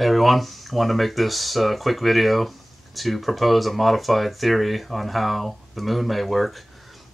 Hey everyone, I wanted to make this uh, quick video to propose a modified theory on how the moon may work.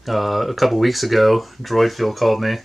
Uh, a couple weeks ago, Droidfield called me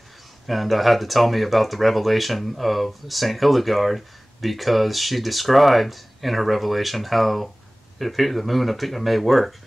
and uh, had to tell me about the revelation of St. Hildegard because she described in her revelation how it appear, the moon may work.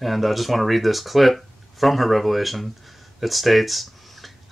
And I just want to read this clip from her revelation that states,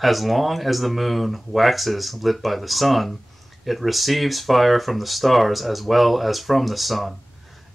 As long as the moon waxes lit by the sun, it receives fire from the stars as well as from the sun.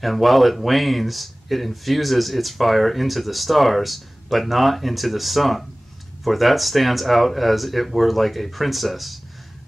And while it wanes, it infuses its fire into the stars, but not into the sun. For that stands out as it were like a princess,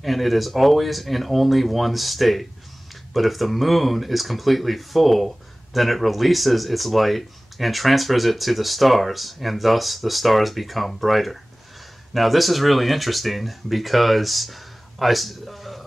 and it is always in only one state. But if the moon is completely full, then it releases its light and transfers it to the stars, and thus the stars become brighter. Now, this is really interesting because I,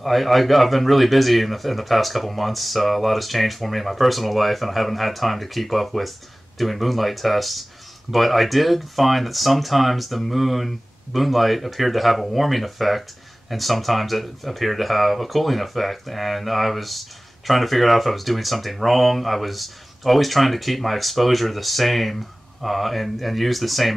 I, have been really busy in the, in the past couple months. Uh, a lot has changed for me in my personal life, and I haven't had time to keep up with doing moonlight tests. But I did find that sometimes the moon moonlight appeared to have a warming effect, and sometimes it appeared to have a cooling effect. And I was trying to figure out if I was doing something wrong. I was always trying to keep my exposure the same uh, and, and use the same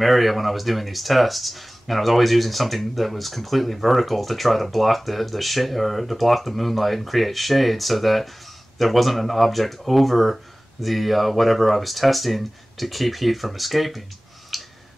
area when I was doing these tests and I was always using something that was completely vertical to try to block the the or to block the moonlight and create shade, so that there wasn't an object over the uh, whatever I was testing to keep heat from escaping.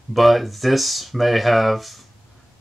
But this may have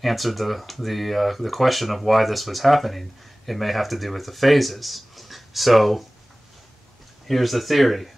answered the the uh, the question of why this was happening. It may have to do with the phases. So here's the theory.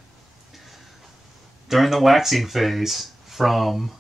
During the waxing phase, from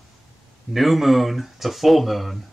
new moon to full moon,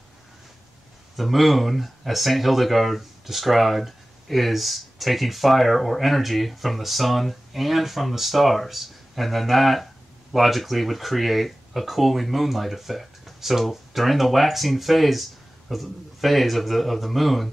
the moon, as St. Hildegard described, is taking fire or energy from the sun and from the stars. And then that logically would create a cooling moonlight effect. So during the waxing phase of the, phase of the of the moon,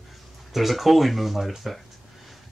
there's a cooling moonlight effect.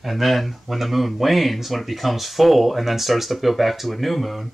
And then when the moon wanes, when it becomes full and then starts to go back to a new moon,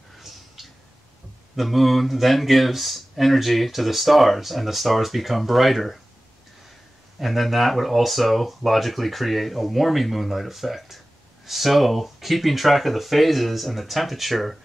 the moon then gives energy to the stars, and the stars become brighter. And then that would also logically create a warming moonlight effect. So, keeping track of the phases and the temperature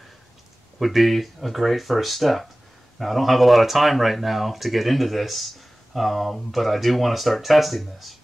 would be a great first step. Now, I don't have a lot of time right now to get into this, um, but I do want to start testing this.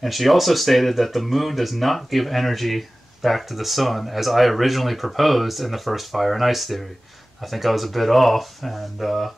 And she also stated that the moon does not give energy back to the sun as I originally proposed in the first fire and ice theory. I think I was a bit off, and uh,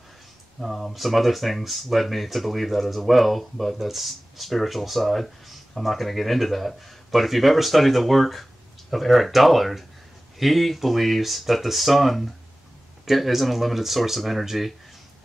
um, some other things led me to believe that as well, but that's spiritual side. I'm not going to get into that. But if you've ever studied the work of Eric Dollard, he believes that the sun isn't a limited source of energy.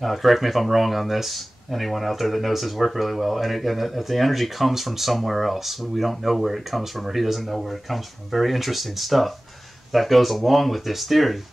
Uh, correct me if I'm wrong on this. Anyone out there that knows his work really well, and, it, and that the energy comes from somewhere else. We don't know where it comes from, or he doesn't know where it comes from. Very interesting stuff that goes along with this theory.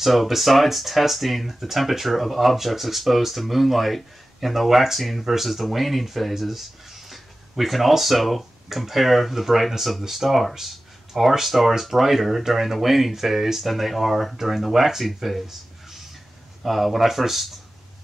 So besides testing the temperature of objects exposed to moonlight in the waxing versus the waning phases, we can also compare the brightness of the stars. Are stars brighter during the waning phase than they are during the waxing phase? Uh, when I first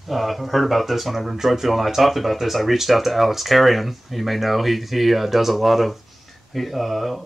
uh, heard about this, whenever Droidfield and I talked about this, I reached out to Alex Carrion. You may know he, he uh, does a lot of he, uh,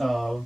uh,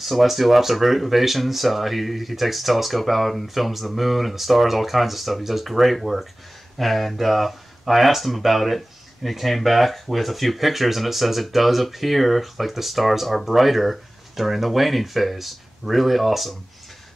celestial observations. Uh, he, he takes a telescope out and films the moon and the stars, all kinds of stuff. He does great work. And uh, I asked him about it, and he came back with a few pictures, and it says it does appear like the stars are brighter during the waning phase. Really awesome.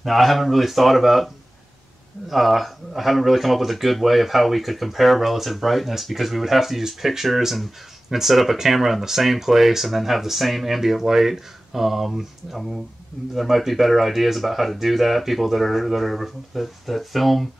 Now, I haven't really thought about. Uh, I haven't really come up with a good way of how we could compare relative brightness because we would have to use pictures and, and set up a camera in the same place and then have the same ambient light um, um, there might be better ideas about how to do that. People that are that are that, that film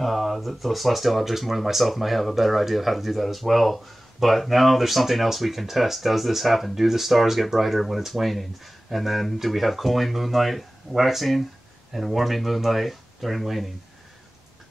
uh, the, the, celestial objects more than myself might have a better idea of how to do that as well. But now there's something else we can test. Does this happen? Do the stars get brighter when it's waning? And then do we have cooling moonlight waxing and warming moonlight during waning?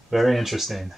Very interesting.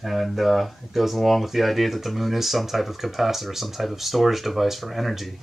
And uh, it goes along with the idea that the moon is some type of capacitor, some type of storage device for energy.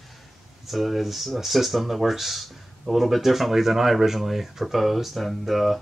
It's a, it's a system that works a little bit differently than I originally proposed, and uh,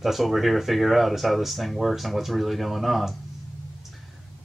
that's what we're here to figure out is how this thing works and what's really going on.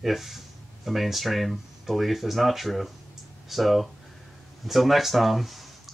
If the mainstream belief is not true. So, until next time,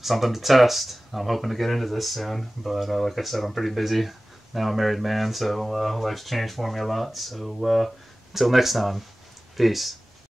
something to test. I'm hoping to get into this soon, but uh, like I said, I'm pretty busy. Now I'm a married man, so uh, life's changed for me a lot. So uh, until next time, peace.